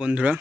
বন্ধুরা,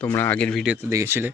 তোমরা আগের ভিডিওতে দেখেছিলে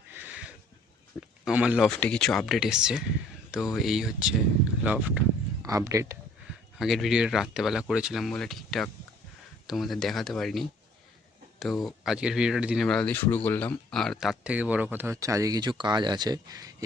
আমার লফটে কিছু আপডেট এসছে। তো এই হচ্ছে লফট আপডেট আগের ভিডিও রাত্রেবেলা করেছিলাম বলে ঠিকঠাক তোমাদের দেখাতে পারিনি। তো আজকের ভিডিওটা দিনের বেলা দিয়ে শুরু করলাম। আর তার থেকে বড় কথা হচ্ছে, আজকে কিছু কাজ আছে।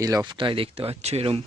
এই লফটায় দেখতে পাচ্ছ, এরম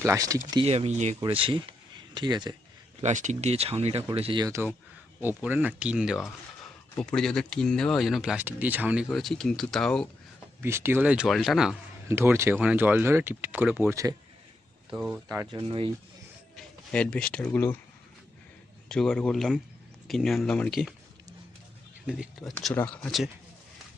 প্লাস্টিক দিয়ে আমি ইয়ে করেছি। ঠিক আছে? প্লাস্টিক দিয়ে ছাউনিটা করেছি, যেহেতু ওপরে না টিন দেওয়া। ওপরে যেহেতু টিন দেওয়া, ওই জন্য প্লাস্টিক দিয়ে ছাউনি করেছি, কিন্তু তাও বৃষ্টি হলে জলটা না ধরছে, ওখানে জল ধরে টিপ টিপ করে পড়ছে। তো তার জন্য এই অ্যাডভেস্টারগুলো জোগাড় করলাম, কিনে আনলাম আর কি। এখানে দেখতে পাচ্ছ রাখা আছে,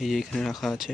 এই যে এখানে রাখা আছে,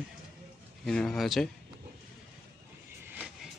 এখানে রাখা আছে।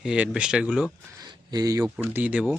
এই অ্যাডভেস্টারগুলো এই ওপর দিয়ে দেবো,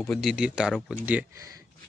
ওপর দিয়ে দিয়ে, তার ওপর দিয়ে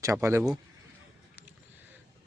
চাপা দেবো।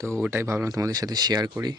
তো ওটাই ভাবলাম তোমাদের সাথে শেয়ার করি।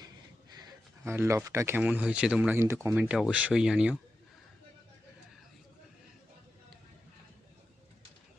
আর লফটা কেমন হয়েছে তোমরা কিন্তু কমেন্টে অবশ্যই জানিও।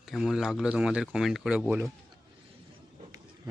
কেমন লাগল তোমাদের কমেন্ট করে বলো।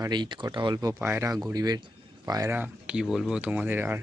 আর এই কটা অল্প পায়রা, গরিবের পায়রা, কি বলব তোমাদের আর?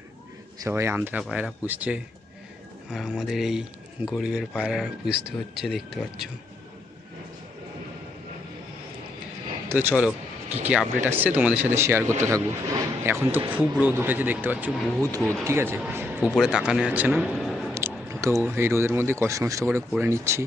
সবাই আন্ধ্রা পায়রা পুষছে। আর আমাদের এই গরিবের পায়রা পুষতে হচ্ছে, দেখতে পাচ্ছ। তো চলো কী কী আপডেট আসছে তোমাদের সাথে শেয়ার করতে থাকব। এখন তো খুব রোদ উঠেছে দেখতে পাচ্ছ বহুত রোদ ঠিক আছে? উপরে তাকানো যাচ্ছে না। তো এই রোদের মধ্যে কষ্ট মষ্ট করে করে নিচ্ছি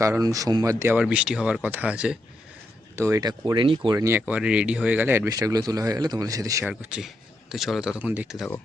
কারণ সোমবার দিয়ে আবার বৃষ্টি হওয়ার কথা আছে। তো এটা করে নিই করে নিই একেবারে রেডি হয়ে গেলে অ্যাডভেস্টারগুলো তোলা হয়ে গেলে তোমাদের সাথে শেয়ার করছি। তো চলো ততক্ষণ দেখতে থাকো.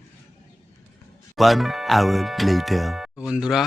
বন্ধুরা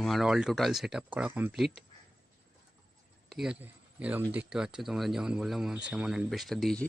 আমার অল টোটাল সেট আপ করা কমপ্লিট ঠিক আছে? এরকম দেখতে পাচ্ছ তোমাদের যেমন বললাম সেমন অ্যাডভেস্টার দিয়েছি।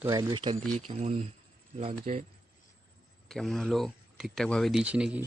তো অ্যাডভেস্টার দিয়ে কেমন লাগছে? কেমন হলো? ঠিকঠাকভাবে দিয়েছি নাকি?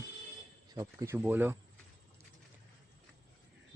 সব কিছু বলো।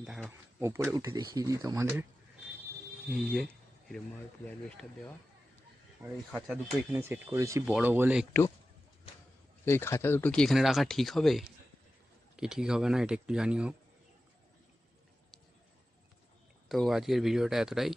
দাঁড়াও, ওপরে উঠে দেখিয়ে দিই তোমাদের। এই যে এরকমভাবে পুরো অ্যাডভেস্টার দেওয়া। আর এই খাঁচা দুটো এখানে সেট করেছি বড় বলে একটু। তো এই খাঁচা দুটো কি এখানে রাখা ঠিক হবে? কি ঠিক হবে না, এটা একটু জানিও। তো আজকের ভিডিওটা এতটাই।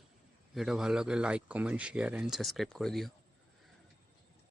ভিডিওটা ভালো লাগলে like comment share and subscribe করে দিও।